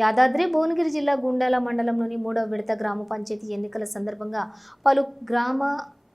యాదాద్రి భువనగిరి జిల్లా గుండాల మండలంలోని మూడవ విడత గ్రామ పంచాయతీ ఎన్నికల సందర్భంగా పలు గ్రామ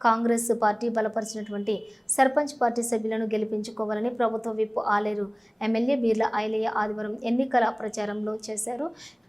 కాంగ్రెస్ పార్టీ బలపరిచినటువంటి సర్పంచ్ పార్టీ సభ్యులను గెలిపించుకోవాలని ప్రభుత్వ విప్ ఆలేరు ఎమ్మెల్యే బీర్ల ఐలయ్య ఆదివారం ఎన్నికల ప్రచారంలో చేశారు.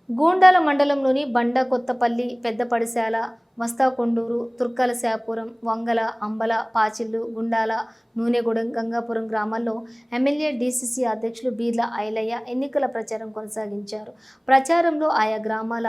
గూండాల మండలంలోని బండ కొత్తపల్లి పెద్దపడిశాల మస్తాకొండూరు తుర్కల శాపురం వంగల అంబల పాచిల్లు గుండాల నూనెగూడెం గంగాపురం గ్రామాల్లో ఎమ్మెల్యే డీసీసీ అధ్యక్షులు బీర్ల ఐలయ్య ఎన్నికల ప్రచారం కొనసాగించారు. ప్రచారంలో ఆయా గ్రామాల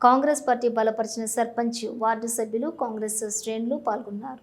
కాంగ్రెస్ పార్టీ బలపరిచిన సర్పంచ్ వార్డు సభ్యులు కాంగ్రెస్ శ్రేణులు పాల్గొన్నారు.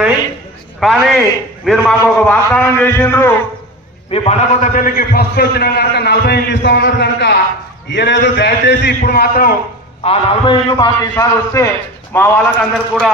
ఉన్నాయి కానీ మీరు మాకు ఒక వాగ్దానం చేసిండ్రు. మీ బండ కొత్త పెళ్ళికి ఫస్ట్ వచ్చిన కనుక నలభై ఇళ్ళు ఇస్తామన్నారు కనుక. ఇయ్యలేదు. దయచేసి ఇప్పుడు మాత్రం ఆ నలభై ఇళ్ళు మాకు ఈసారి వస్తే మా వాళ్ళకందరూ కూడా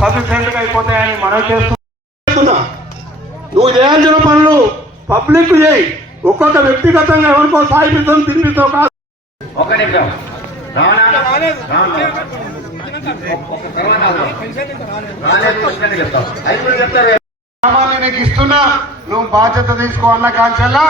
సఫిషియెంట్గా అయిపోతాయని మనం చేస్తున్నాం. నువ్వు చేయాల్సిన పనులు పబ్లిక్ చేయి. ఒక్కొక్క వ్యక్తిగతంగా ఎవరికో సాయిపిస్తాం తినిపిస్తాం కాదు. ఒక నిమిషం. గ్రామాన్ని నీకు ఇస్తున్నా. నువ్వు బాధ్యత తీసుకో అన్న కాల్చల్లా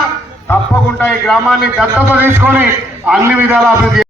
తప్పకుండా ఈ గ్రామాన్ని దత్తత తీసుకొని అన్ని విధాల అభివృద్ధి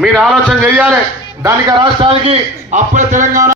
మీరు ఆలోచన చెయ్యాలి దానికి రాష్ట్రానికి అప్పుడే తెలంగాణ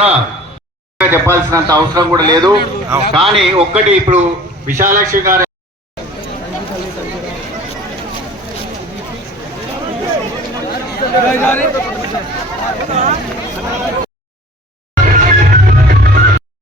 కూడా చెప్పాల్సినంత అవసరం కూడా లేదు. కానీ ఒక్కటి ఇప్పుడు విశాలాక్షి గారు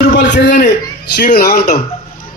రూపాయలు చీరని చీరనా అంటాం.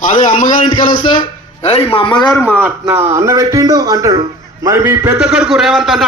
అదే అమ్మగారింటికి కలిస్తే వస్తే ఏయ్ మా అమ్మగారు మా నా అన్న పెట్టిండు అంటాడు. మరి మీ పెద్ద కొడుకు రేవంత్ అన్న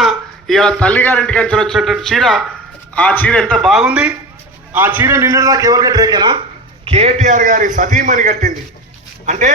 ఇలా తల్లిగారింటికి నుంచి వచ్చేటట్టు చీర ఆ చీర ఎంత బాగుంది? ఆ చీర నిన్నటిదాకా ఎవరు కట్టరేకేనా కేటీఆర్ గారి సతీమణి కట్టింది. అంటే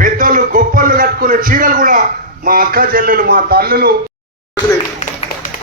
పెద్దోళ్ళు గొప్పళ్ళు కట్టుకునే చీరలు కూడా మా అక్క చెల్లెలు మా తల్లులు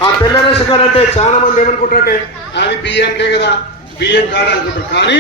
ఆ తెల్ల రేషన్ కార్డు అంటే చాలా మంది ఏమనుకుంటారంటే అది బియ్యంకే కదా బియ్యం కార్డు అనుకుంటారు. కానీ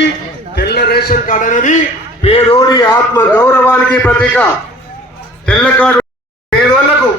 తెల్ల రేషన్ కార్డు అనేది పేదోడి ఆత్మ గౌరవానికి ప్రతీక. తెల్ల కార్డు పేదోళ్ళకు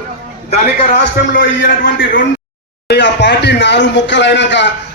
ధనిక రాష్ట్రంలో ఇయ్యినటువంటి రెండు ఆ పార్టీ నాలుగు ముక్కలు అయినాక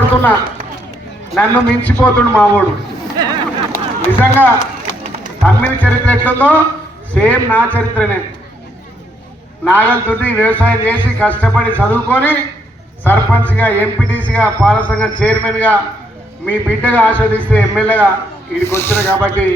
పడుతున్నా నన్ను మించిపోతుండు మామూడు నిజంగా తమ్మిని చరిత్ర ఎట్లుందో సేమ్ నా చరిత్రనే. నాగల్ దుడ్డి వ్యవసాయం చేసి కష్టపడి చదువుకొని సర్పంచ్గా ఎంపీటీసీగా పాలసంఘం చైర్మన్గా మీ బిడ్డగా ఆస్వాదిస్తే ఎమ్మెల్యేగా వీడికి వచ్చిన కాబట్టి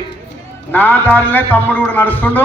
నా దారిలో తమ్ముడు కూడా నడుస్తుండు.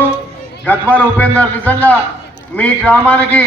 గద్వాల ఉపేందర్ నిజంగా మీ గ్రామానికి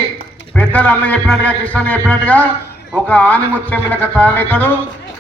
పెద్దలు అన్న చెప్పినట్టుగా కృష్ణ చెప్పినట్టుగా ఒక ఆనిముత్యంలక తయారవుతాడు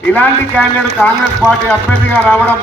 ఇలాంటి క్యాండిడేట్ కాంగ్రెస్ పార్టీ అభ్యర్థిగా రావడం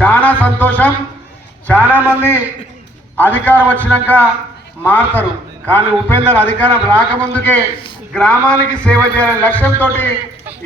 చాలా సంతోషం. చాలా మంది అధికారం వచ్చినాక మారుతారు. కానీ ఉపేందర్ అధికారం రాకముందుకే గ్రామానికి సేవ చేయాలనే లక్ష్యంతో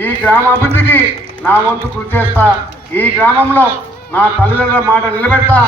ఈ గ్రామ అభివృద్ధికి నా వంతు కృషి చేస్తా. ఈ గ్రామంలో నా తల్లిదండ్రుల మాట నిలబెడతా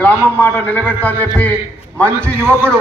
గ్రామం మాట నిలబెడతా అని చెప్పి మంచి యువకుడు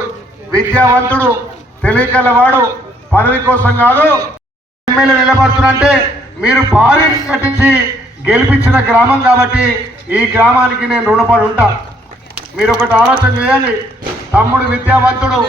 విద్యావంతుడు తెలియకలవాడు పదవి కోసం కాదు ఎమ్మెల్యే నిలబడుతున్నంటే మీరు భారీ కట్టించి గెలిపించిన గ్రామం కాబట్టి ఈ గ్రామానికి నేను రుణపడి ఉంటా. మీరు ఒకటి ఆలోచన చేయండి. తమ్ముడు విద్యావంతుడు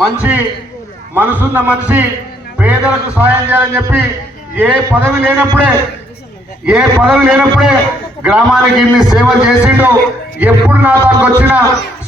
మంచి మనసున్న మనిషి పేదలకు సాయం చేయాలని చెప్పి ఏ పదవి లేనప్పుడే ఏ పదవి లేనప్పుడే గ్రామానికి ఇన్ని సేవలు చేసిండు. ఎప్పుడు నా దానికి వచ్చినా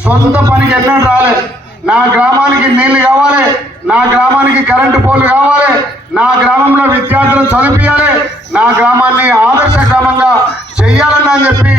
సొంత పనికి ఎన్నడూ రాలేదు నా గ్రామానికి నీళ్ళు కావాలి నా గ్రామానికి కరెంటు పోలు కావాలి నా గ్రామంలో విద్యార్థులను చదివియాలి నా గ్రామాన్ని ఆదర్శ గ్రామంగా చెయ్యాలని అని చెప్పి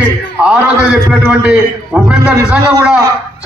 ఆ రోజు చెప్పినటువంటి ఉపేందర్ నిజంగా కూడా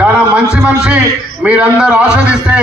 చాలా మంచి మనిషి. మీరందరూ ఆస్వాదిస్తే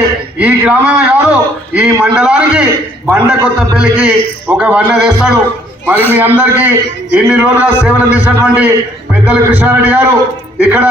ఈ గ్రామమే కాదు ఈ మండలానికి బండ కొత్త పెళ్ళికి ఒక వన్న తెస్తాడు. మరి మీ అందరికీ ఎన్ని రోజులుగా సేవలు తీసినటువంటి పెద్దల కృష్ణారెడ్డి గారు ఇక్కడ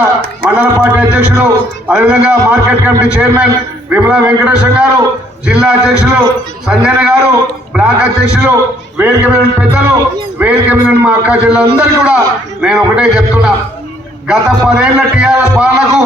మండల పార్టీ అధ్యక్షులు అదేవిధంగా market committee chairman Vimala Venkateshwara గారు జిల్లా అధ్యక్షులు సంజన గారు బ్లాక్ అధ్యక్షులు వేదిక మీద పెద్దలు వేదిక మీద మా అక్క జిల్లాలందరికీ కూడా నేను ఒకటే చెప్తున్నా. గత పదేళ్ళ టీఆర్ఎస్ పాలనకు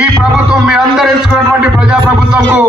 ఈ ప్రభుత్వం మీరందరూ ఎంచుకున్నటువంటి ప్రజా ప్రభుత్వంకు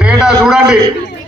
తేడా చూడండి.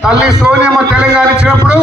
తల్లి సోనియమ్మ తెలంగాణ ఇచ్చినప్పుడు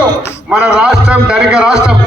మన రాష్ట్రం ధనిక రాష్ట్రం.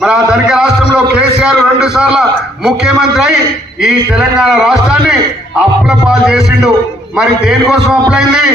మన ఆ ధనిక రాష్ట్రంలో కేసీఆర్ రెండు సార్ల ముఖ్యమంత్రి అయి ఈ తెలంగాణ రాష్ట్రాన్ని అప్పుల పాలు చేసిండు. మరి దేనికోసం అప్పులైంది?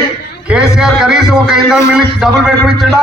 కేసీఆర్ కనీసం ఒక ఇంధనం మిల్లి డబుల్ బెడ్రూమ్ ఇచ్చిండా?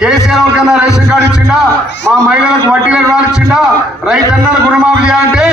కేసీఆర్ ఒకన్నా రేషన్ కార్డు ఇచ్చిండా? మా మహిళలకు వడ్డీ రుణాలు ఇచ్చిండా రైతన్నలకు రుణమాఫీ చేయాలంటే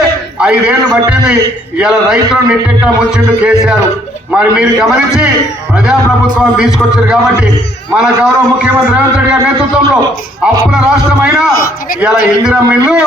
ఐదేళ్ళు పట్టింది. ఇలా రైతులను నెట్టెట్టా ముంచిండు కేసీఆర్? మరి మీరు గమనించి ప్రజాప్రభుత్వాన్ని తీసుకొచ్చారు కాబట్టి మన గౌరవ ముఖ్యమంత్రి రేవంత్ రెడ్డి గారి నేతృత్వంలో అప్పుల రాష్ట్రమైన ఇలా ఇందిరమ్మ ఇల్లు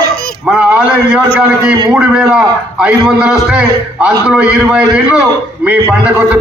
మన ఆలయ నియోజకానికి మూడు వేల ఐదు వందలు వస్తే అందులో ఇరవై ఐదు ఇళ్ళు మీ పంట కొత్త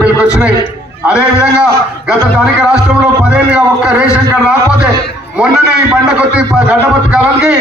అదేవిధంగా అదే విధంగా గత స్థానిక రాష్ట్రంలో పదేళ్ళుగా ఒక్క రేషన్ కార్డు రాకపోతే మొన్ననే ఈ పంట కొత్త గడ్డ బతుకాలకి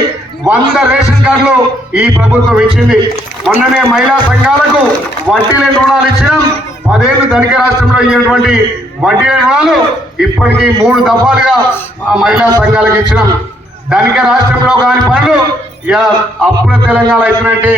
వంద రేషన్ కార్డులు ఈ ప్రభుత్వం ఇచ్చింది. మొన్ననే మహిళా సంఘాలకు వడ్డీ లేని రుణాలు ఇచ్చినాం. పదేళ్ళు ధనిక రాష్ట్రంలో ఇచ్చినటువంటి వడ్డీ లేని రుణాలు ఇప్పటికీ మూడు దఫాలుగా ఆ మహిళా సంఘాలకు ఇచ్చినాం. ధనిక రాష్ట్రంలో కాని పనులు ఇలా అప్పుల తెలంగాణ అవుతుందంటే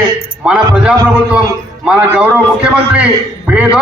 మన ప్రజాప్రభుత్వం మన గౌరవ ముఖ్యమంత్రి పేదో